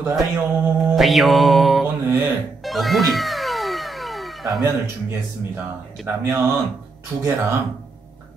친구들 하이요. 하이요. 오늘 너구리 라면을 준비했습니다. 라면 두 개랑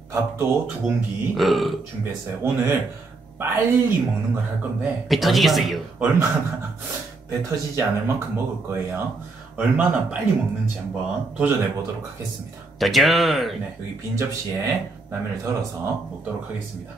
밥도 두 공기 어. 준비했어요. 오늘 빨리 먹는 걸 할 건데 배 터지겠어요. 얼마나, 얼마나 배 터지지 않을 만큼 먹을 거예요. 얼마나 빨리 먹는지 한번 도전해 보도록 하겠습니다. 도전! 네, 여기 빈 접시에 라면을 덜어서 먹도록 하겠습니다.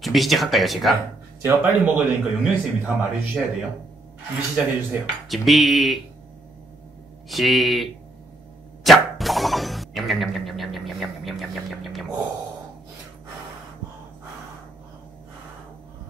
준비 시작할까요, 제가? 네, 제가 빨리 먹어야 되니까 용영 쌤이 다 말해 주셔야 돼요. 준비 시작해 주세요. 준비, 시작! 냠냠냠냠냠냠냠냠냠냠냠냠냠냠냠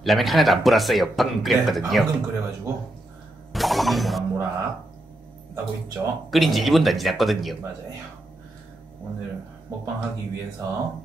라면 하나도 안 불었어요. 방금 끓였거든요. 네, 방금 김이 모락모락 나고 있죠. 끓인 지 1분도 안 지났거든요. 맞아요. 오늘 먹방하기 위해서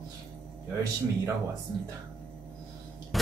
열심히 일하고 왔습니다.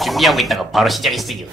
준비하고 있다가 바로 시작했어요.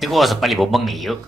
뜨거워서 빨리 못 먹네요.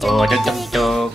어덕덕덕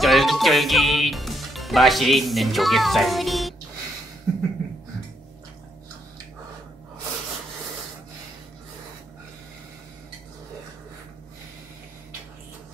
쫄깃쫄깃 맛있는 조갯살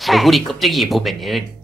너구리 껍데기에 보면은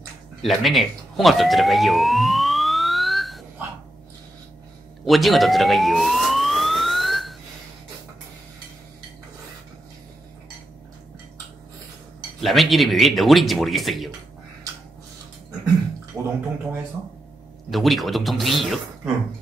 라면에 홍합도 들어가요. 오징어도 들어가요. 라면 이름이 왜 너구리인지 모르겠어요. 오동통통해서? 너구리가 오동통통이에요? 응.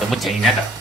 너무 잔인하다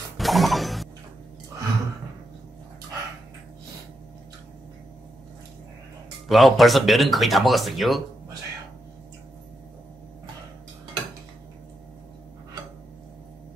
wow 벌써 면은 거의 다 먹었어요 맞아요.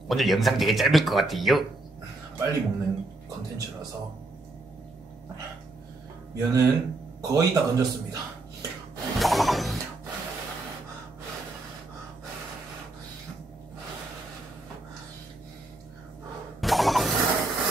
오늘 영상 되게 짧을 것 같아요 빨리 먹는 컨텐츠라서 면은 거의 다 건졌습니다.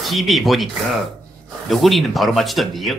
TV 보니까 너구리는 바로 맞추던데요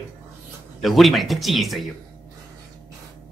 너구리만의 특징이 있어요.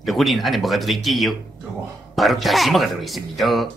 너구리는 안에 뭐가 들어있게요? 요거. 바로 다시마가 들어있습니다.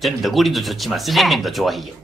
저는 너구리도 좋지만 쓰네면도 좋아해요.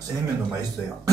생면도 맛있어요.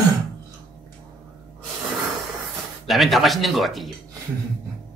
라면 다 맛있는 것 같아요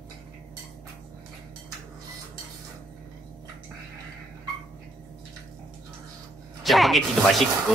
짜파게티도 맛있고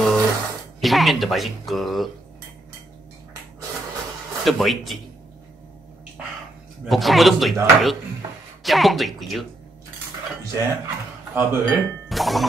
비빔면도 맛있고 또 뭐 있지? 볶음우동도 있고요 짬뽕도 있고요 이제 밥을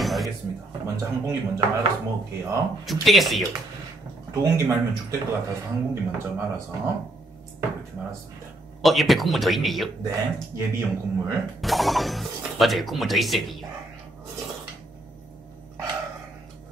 말겠습니다. 먼저 한 공기 먼저 말아서 먹을게요. 죽 되겠어요 두 공기 말면 죽될 것 같아서 한 공기 먼저 말아서 이렇게 말았습니다. 어 옆에 국물 더 있네요 네, 예비용 국물. 맞아요 국물 더 있어야 돼요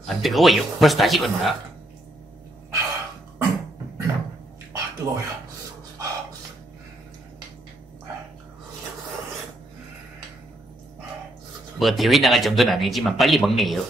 안 뜨거워요? 벌써 다 식었나? 아, 뜨거워요. 뭐 대회 나갈 정도는 아니지만 빨리 먹네요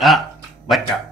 아 맞다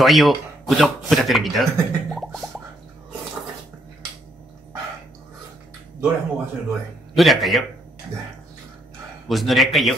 좋아요 구독 부탁드립니다 노래 한 곡 하세요, 노래. 노래 할까요? 네. 무슨 노래 할까요?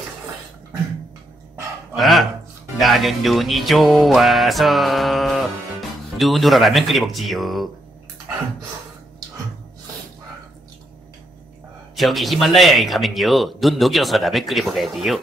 아, 아, 나는 눈이 좋아서 눈으로 라면 끓여 먹지요. 저기 히말라야에 가면요 눈 녹여서 라면 끓여 먹어야 돼요.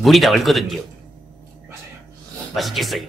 물이 다 얼거든요. 맞아요. 맛있겠어요.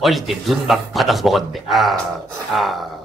어릴 때 눈 막 받아서 먹었는데 아 아.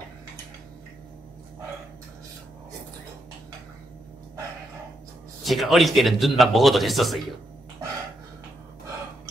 제가 어릴 때는 눈 막 먹어도 됐었어요.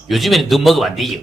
요즘에는 눈 먹으면 안 돼요.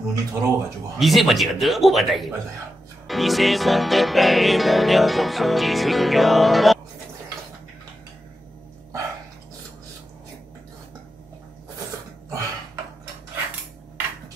눈이 더러워가지고. 미세먼지가 너무 많아요. 맞아요. 미세먼지 빼고 녀석 성지 숨겨.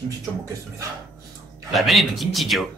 김치 좀 먹겠습니다. 라면에는 김치죠.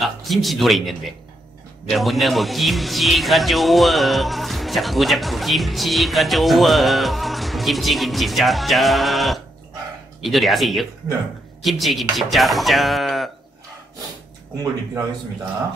아 김치 노래 있는데 너무너무 김치 가져와 자꾸 자꾸 김치 가져와 김치 김치 짭짭 이 노래 아세요? 네. 김치 김치 짭짭 국물 리필하겠습니다.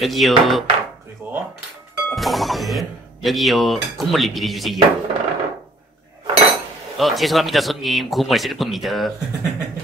여기요. 그리고 앞에 리필. 여기요 국물 리필 해주세요 어 죄송합니다 손님 국물 셀프입니다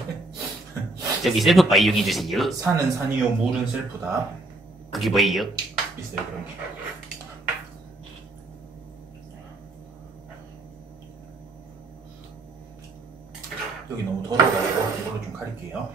저기 셀프 바 이용해 주세요 산은 산이요, 물은 셀프다. 그게 뭐예요? 있어요, 그럼. 여기 너무 더러워가지고 이걸로 좀 가릴게요.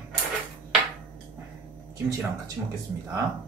김치랑 같이 먹겠습니다.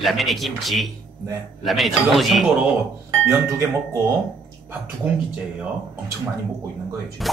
라면에 김치 네. 라면이 지금 단무지 참고로 면 두 개 먹고 밥 두 공기째예요. 엄청 많이 먹고 있는 거예요, 지금.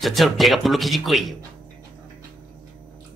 저처럼 배가 불룩해질 거예요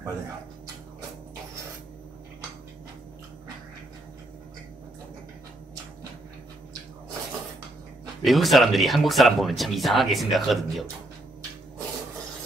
맞아요. 외국 사람들이 한국 사람 보면 참 이상하게 생각하거든요.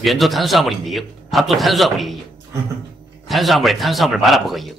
면도 탄수화물인데요. 밥도 탄수화물이에요. 탄수화물에 탄수화물 말아 먹어요.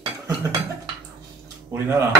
우리나라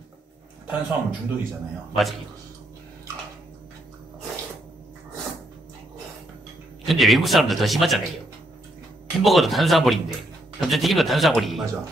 탄수화물 중독이잖아요. 맞아요. 근데 외국 사람들 더 심하잖아요. 햄버거도 탄수화물인데, 감자튀김도 탄수화물이에요. 맞아.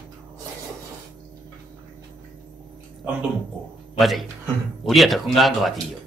빵도 먹고. 맞아요. 우리가 더 건강한 것 같아요.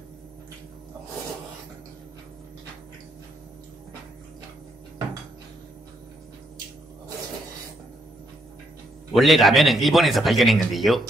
원래 라면은 일본에서 발견했는데요.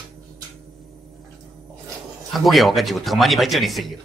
한국에 와가지고 더 많이 발전했어요.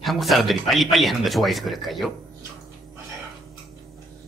한국 사람들이 빨리빨리 하는 거 좋아해서 그럴까요?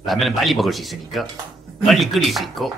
라면은 빨리 먹을 수 있으니까 빨리 끓일 수 있고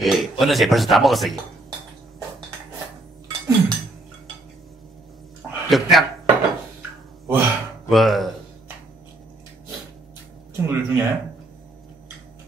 예, 어느새 벌써 다 먹었어요. 뚝딱 와, 와 친구들 중에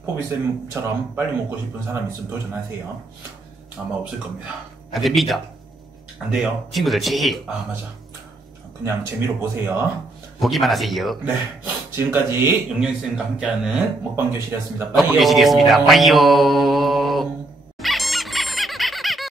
포비쌤처럼 빨리 먹고 싶은 사람 있으면 도전하세요. 아마 없을 겁니다. 안 됩니다. 안 돼요. 친구들 취해요. 아, 맞아. 그냥 재미로 보세요. 보기만 하세요. 네. 지금까지 용영쌤과 함께하는 먹방 교실이었습니다. 먹고 계시겠습니다. 빠이요.